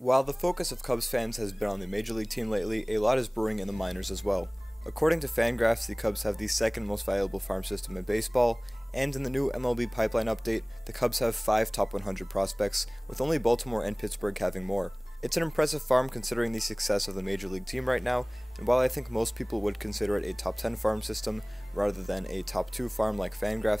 While the focus of Cubs fans has been on the major league team lately, a lot is brewing in the minors as well. According to Fangraphs, the Cubs have the second most valuable farm system in baseball, and in the new MLB pipeline update, the Cubs have five top 100 prospects, with only Baltimore and Pittsburgh having more. It's an impressive farm considering the success of the major league team right now, and while I think most people would consider it a top 10 farm system rather than a top 2 farm like Fangraph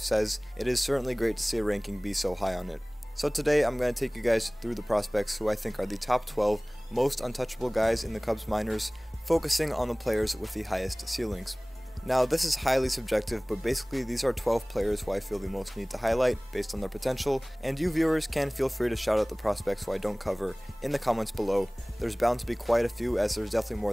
says, it is certainly great to see a ranking be so high on it. So today I'm going to take you guys through the prospects who I think are the top 12 most untouchable guys in the Cubs minors, focusing on the players with the highest ceilings. Now this is highly subjective, but basically these are 12 players who I feel the most need to highlight based on their potential, and you viewers can feel free to shout out the prospects who I don't cover in the comments below. There's bound to be quite a few as there's definitely more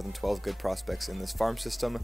than 12 good prospects in this farm system,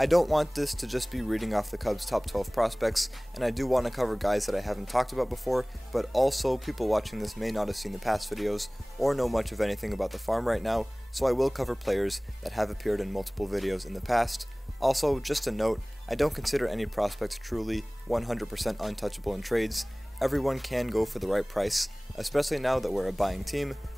I don't want this to just be reading off the Cubs' top 12 prospects, and I do want to cover guys that I haven't talked about before, but also people watching this may not have seen the past videos or know much of anything about the farm right now, so I will cover players that have appeared in multiple videos in the past. Also, just a note, I don't consider any prospects truly 100% untouchable in trades. Everyone can go for the right price, especially now that we're a buying team,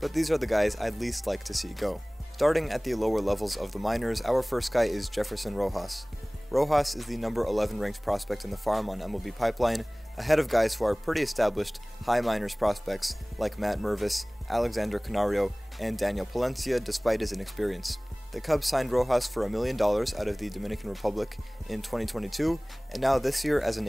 but these are the guys I'd least like to see go. Starting at the lower levels of the minors, our first guy is Jefferson Rojas. Rojas is the number 11 ranked prospect in the farm on MLB Pipeline, ahead of guys who are pretty established high minors prospects like Matt Mervis, Alexander Canario, and Daniel Palencia despite his inexperience. The Cubs signed Rojas for a million dollars out of the Dominican Republic in 2022, and now this year, as an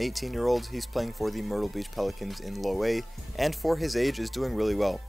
18 year old, he's playing for the Myrtle Beach Pelicans in low A, and for his age is doing really well.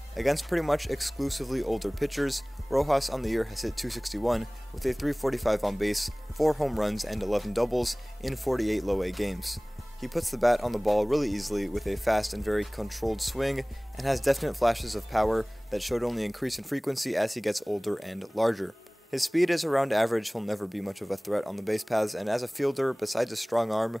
Against pretty much exclusively older pitchers, Rojas on the year has hit 261 with a 345 on base, 4 home runs, and 11 doubles in 48 low A games. He puts the bat on the ball really easily with a fast and very controlled swing and has definite flashes of power that should only increase in frequency as he gets older and larger. His speed is around average, he'll never be much of a threat on the base paths, and as a fielder, besides a strong arm,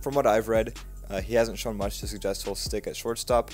from what I've read, uh, he hasn't shown much to suggest he'll stick at shortstop,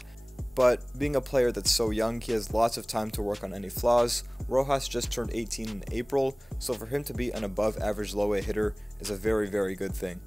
but being a player that's so young, he has lots of time to work on any flaws. Rojas just turned 18 in April, so for him to be an above average low A hitter is a very, very good thing.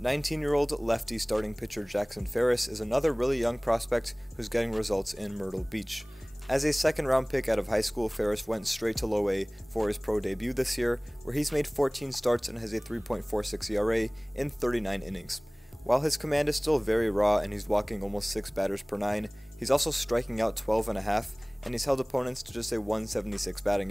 19 year old lefty starting pitcher Jackson Ferris is another really young prospect who's getting results in Myrtle Beach. As a second round pick out of high school, Ferris went straight to low A for his pro debut this year, where he's made 14 starts and has a 3.46 ERA in 39 innings. While his command is still very raw and he's walking almost 6 batters per 9, he's also striking out 12 and a half and he's held opponents to just a 176 batting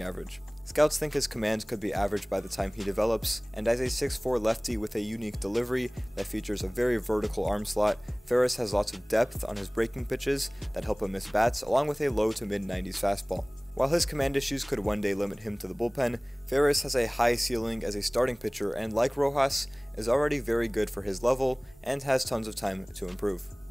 average. Scouts think his command could be average by the time he develops, and as a 6'4 lefty with a unique delivery that features a very vertical arm slot, Ferris has lots of depth on his breaking pitches that help him miss bats, along with a low to mid 90s fastball. While his command issues could one day limit him to the bullpen, Ferris has a high ceiling as a starting pitcher and, like Rojas, is already very good for his level and has tons of time to improve.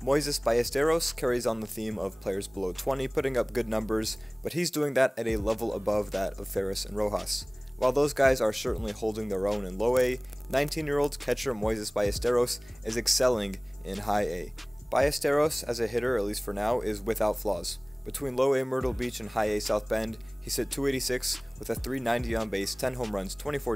Moises Ballesteros carries on the theme of players below 20 putting up good numbers, but he's doing that at a level above that of Ferris and Rojas. While those guys are certainly holding their own in low A, 19 year old catcher Moises Ballesteros is excelling in high A. Ballesteros, as a hitter, at least for now, is without flaws. Between low A Myrtle Beach and high A South Bend, he's hit 286 with a 390 on base, 10 home runs, 24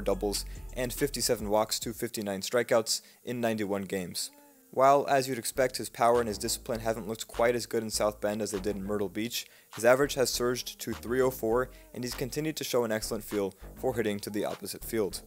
doubles, and 57 walks to 59 strikeouts in 91 games. While, as you'd expect, his power and his discipline haven't looked quite as good in South Bend as they did in Myrtle Beach, his average has surged to 304, and he's continued to show an excellent feel for hitting to the opposite field.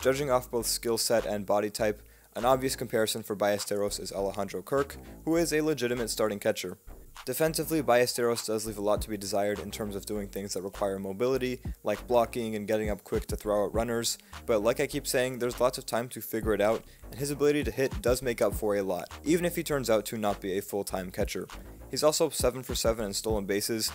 Judging off both skill set and body type, an obvious comparison for Ballesteros is Alejandro Kirk, who is a legitimate starting catcher. Defensively, Ballesteros does leave a lot to be desired in terms of doing things that require mobility, like blocking and getting up quick to throw out runners, but like I keep saying, there's lots of time to figure it out, and his ability to hit does make up for a lot, even if he turns out to not be a full-time catcher. He's also 7 for 7 in stolen bases,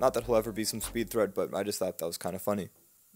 not that he'll ever be some speed threat, but I just thought that was kind of funny.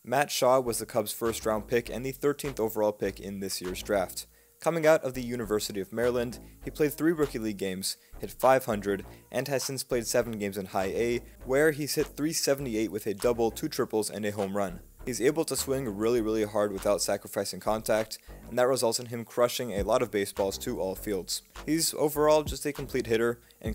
Matt Shaw was the Cubs' first round pick and the 13th overall pick in this year's draft. Coming out of the University of Maryland, he played three rookie league games, hit 500, and has since played seven games in high A, where he's hit 378 with a double, two triples, and a home run. He's able to swing really, really hard without sacrificing contact, and that results in him crushing a lot of baseballs to all fields. He's overall just a complete hitter. In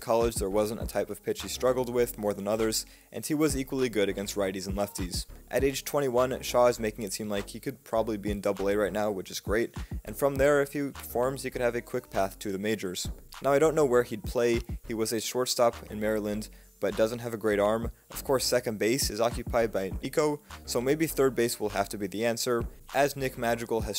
college, there wasn't a type of pitch he struggled with more than others, and he was equally good against righties and lefties. At age 21, Shaw is making it seem like he could probably be in Double A right now, which is great, and from there, if he performs, he could have a quick path to the majors. Now, I don't know where he'd play, he was a shortstop in Maryland, but doesn't have a great arm. Of course, second base is occupied by Nico, so maybe third base will have to be the answer. As Nick Madrigal has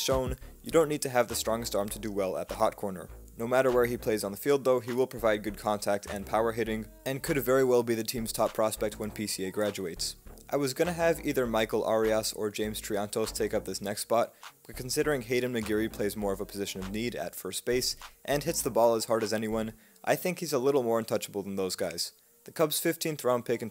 shown, you don't need to have the strongest arm to do well at the hot corner. No matter where he plays on the field though, he will provide good contact and power hitting, and could very well be the team's top prospect when PCA graduates. I was to have either Michael Arias or James Triantos take up this next spot, but considering Haydn McGeary plays more of a position of need at first base and hits the ball as hard as anyone, I think he's a little more untouchable than those guys. The Cubs' 15th round pick in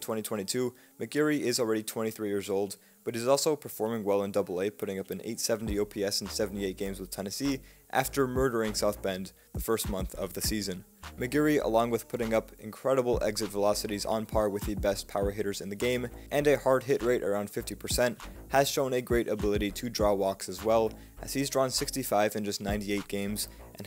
2022, McGeary is already 23 years old, but is also performing well in AA, putting up an 870 OPS in 78 games with Tennessee after murdering South Bend the first month of the season. McGeary, along with putting up incredible exit velocities on par with the best power hitters in the game and a hard hit rate around 50%, has shown a great ability to draw walks as well, as he's drawn 65 in just 98 games and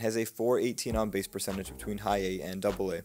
has a 418 on base percentage between high A and AA.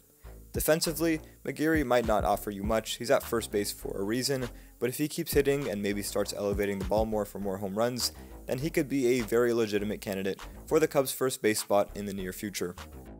Defensively, McGeary might not offer you much, he's at first base for a reason, but if he keeps hitting and maybe starts elevating the ball more for more home runs, then he could be a very legitimate candidate for the Cubs' first base spot in the near future.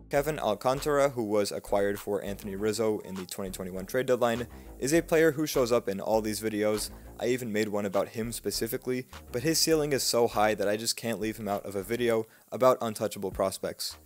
Kevin Alcantara, who was acquired for Anthony Rizzo in the 2021 trade deadline, is a player who shows up in all these videos. I even made one about him specifically, but his ceiling is so high that I just can't leave him out of a video about untouchable prospects.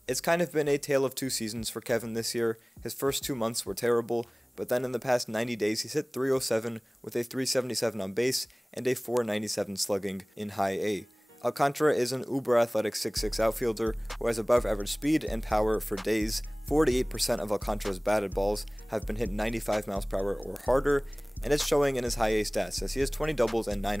It's kind of been a tale of two seasons for Kevin this year. His first two months were terrible, but then in the past 90 days he's hit 307 with a 377 on base and a 497 slugging in high A. Alcantara is an uber athletic 6'6 outfielder who has above average speed and power for days. 48% of Alcantara's batted balls have been hit 95 miles per hour or harder, and it's showing in his high A stats as he has 20 doubles and 9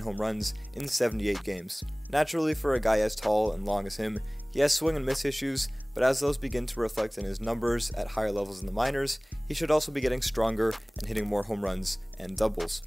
home runs in 78 games. Naturally, for a guy as tall and long as him, he has swing and miss issues, but as those begin to reflect in his numbers at higher levels in the minors, he should also be getting stronger and hitting more home runs and doubles.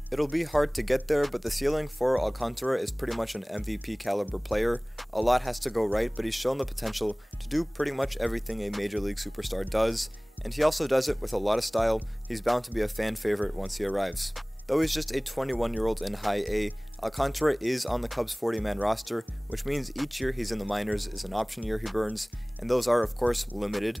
It'll be hard to get there, but the ceiling for Alcantara is pretty much an MVP caliber player. A lot has to go right, but he's shown the potential to do pretty much everything a major league superstar does, and he also does it with a lot of style. He's bound to be a fan favorite once he arrives. Though he's just a 21 year old in high A, Alcantara is on the Cubs 40 man roster, which means each year he's in the minors is an option year he burns, and those are, of course, limited,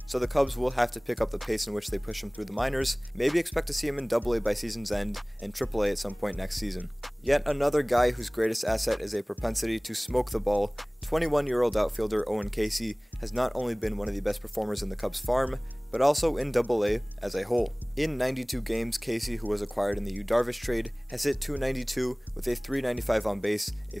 so the Cubs will have to pick up the pace in which they push him through the minors, maybe expect to see him in AA by season's end and AAA at some point next season. Yet another guy whose greatest asset is a propensity to smoke the ball, 21 year old outfielder Owen Caissie has not only been one of the best performers in the Cubs farm, but also in AA as a whole. In 92 games, Caissie, who was acquired in the Yu Darvish trade, has hit 292 with a 395 on base, a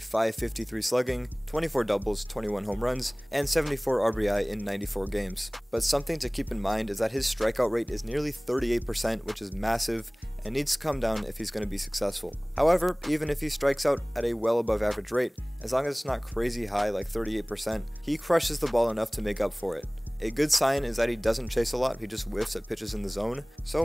553 slugging, 24 doubles, 21 home runs, and 74 RBI in 94 games. But something to keep in mind is that his strikeout rate is nearly 38%, which is massive and needs to come down if he's going to be successful. However, even if he strikes out at a well above average rate, as long as it's not crazy high like 38%, he crushes the ball enough to make up for it. A good sign is that he doesn't chase a lot, he just whiffs at pitches in the zone, so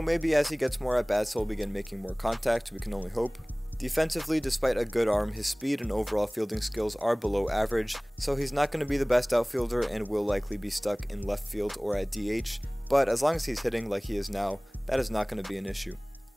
maybe as he gets more at bats he'll begin making more contact, we can only hope. Defensively, despite a good arm, his speed and overall fielding skills are below average, so he's not going to be the best outfielder and will likely be stuck in left field or at DH, but as long as he's hitting like he is now, that is not going to be an issue.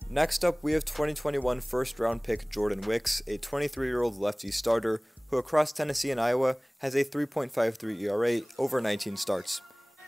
Next up, we have 2021 first round pick Jordan Wicks, a 23 year old lefty starter who across Tennessee and Iowa has a 3.53 ERA over 19 starts.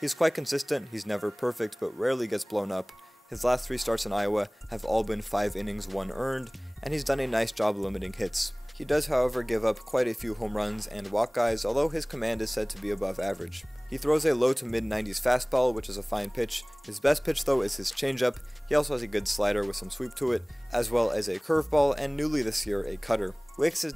He's quite consistent, he's never perfect, but rarely gets blown up. His last three starts in Iowa have all been 5 innings, 1 earned, and he's done a nice job limiting hits. He does, however, give up quite a few home runs and walk guys, although his command is said to be above average. He throws a low to mid 90s fastball, which is a fine pitch. His best pitch, though, is his changeup. He also has a good slider with some sweep to it, as well as a curveball, and newly this year, a cutter. Wicks is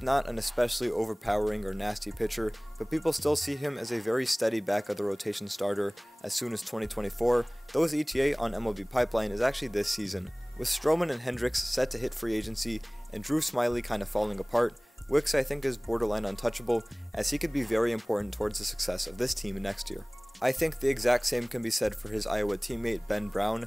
not an especially overpowering or nasty pitcher, but people still see him as a very steady back of the rotation starter as soon as 2024, though his ETA on MLB Pipeline is actually this season. With Stroman and Hendricks set to hit free agency and Drew Smyly kind of falling apart, Wicks I think is borderline untouchable as he could be very important towards the success of this team next year. I think the exact same can be said for his Iowa teammate Ben Brown,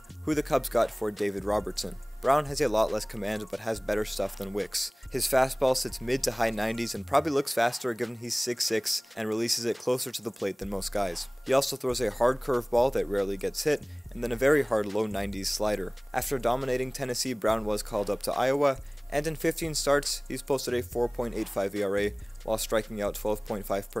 who the Cubs got for David Robertson. Brown has a lot less command but has better stuff than Wicks. His fastball sits mid to high 90s and probably looks faster given he's 6'6 and releases it closer to the plate than most guys. He also throws a hard curveball that rarely gets hit and then a very hard low 90s slider. After dominating Tennessee, Brown was called up to Iowa and in 15 starts, he's posted a 4.85 ERA while striking out 12.5 per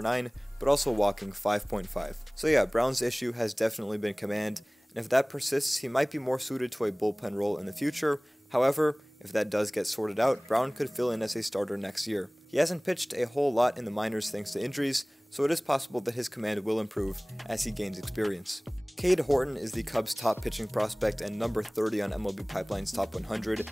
9, but also walking 5.5. So yeah, Brown's issue has definitely been command, and if that persists, he might be more suited to a bullpen role in the future. However, if that does get sorted out, Brown could fill in as a starter next year. He hasn't pitched a whole lot in the minors thanks to injuries, so it is possible that his command will improve as he gains experience. Cade Horton is the Cubs' top pitching prospect and number 30 on MLB Pipeline's top 100.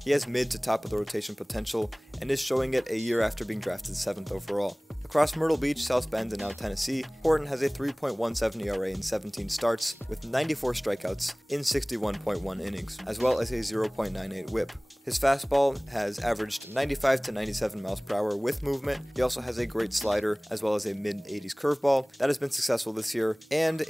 He has mid to top of the rotation potential and is showing it a year after being drafted 7th overall. Across Myrtle Beach, South Bend, and now Tennessee, Horton has a 3.17 ERA in 17 starts, with 94 strikeouts in 61.1 innings, as well as a 0.98 whip. His fastball has averaged 95 to 97 miles per hour with movement. He also has a great slider, as well as a mid 80s curveball that has been successful this year, and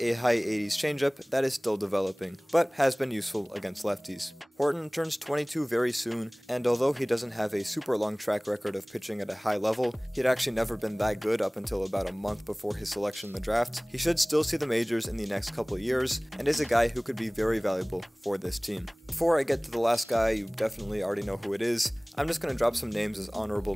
a high 80s changeup that is still developing, but has been useful against lefties. Horton turns 22 very soon, and although he doesn't have a super long track record of pitching at a high level, he'd actually never been that good up until about a month before his selection in the draft. He should still see the majors in the next couple years, and is a guy who could be very valuable for this team. Before I get to the last guy, you definitely already know who it is. I'm just going to drop some names as honorable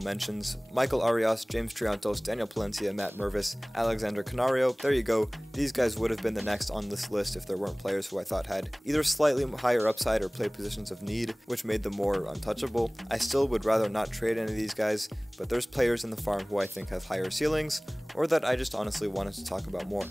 mentions. Michael Arias, James Triantos, Daniel Palencia, Matt Mervis, Alexander Canario. There you go. These guys would have been the next on this list if there weren't players who I thought had either slightly higher upside or play positions of need, which made them more untouchable. I still would rather not trade any of these guys, but there's players in the farm who I think have higher ceilings, or that I just honestly wanted to talk about more.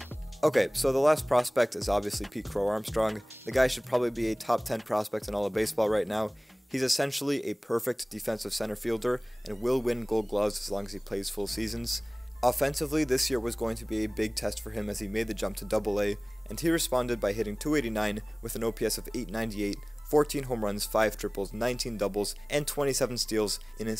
Okay, so the last prospect is obviously Pete Crow Armstrong. The guy should probably be a top 10 prospect in all of baseball right now. He's essentially a perfect defensive center fielder and will win gold gloves as long as he plays full seasons. Offensively, this year was going to be a big test for him as he made the jump to Double A, and he responded by hitting 289 with an OPS of 898 14 home runs, 5 triples, 19 doubles, and 27 steals in his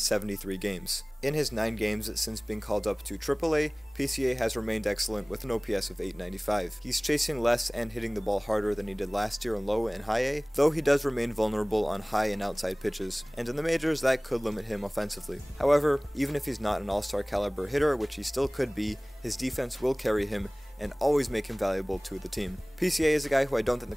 73 games. In his 9 games since being called up to AAA, PCA has remained excellent with an OPS of 895. He's chasing less and hitting the ball harder than he did last year in low and high A, though he does remain vulnerable on high and outside pitches, and in the majors that could limit him offensively. However, even if he's not an all-star caliber hitter, which he still could be, his defense will carry him and always make him valuable to the team. PCA is a guy who I don't think the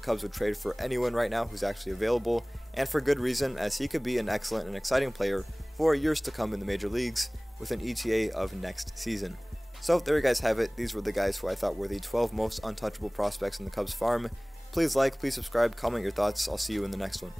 Cubs would trade for anyone right now who's actually available, and for good reason, as he could be an excellent and exciting player for years to come in the major leagues with an ETA of next season. So there you guys have it. These were the guys who I thought were the 12 most untouchable prospects in the Cubs farm. Please like, please subscribe, comment your thoughts. I'll see you in the next one.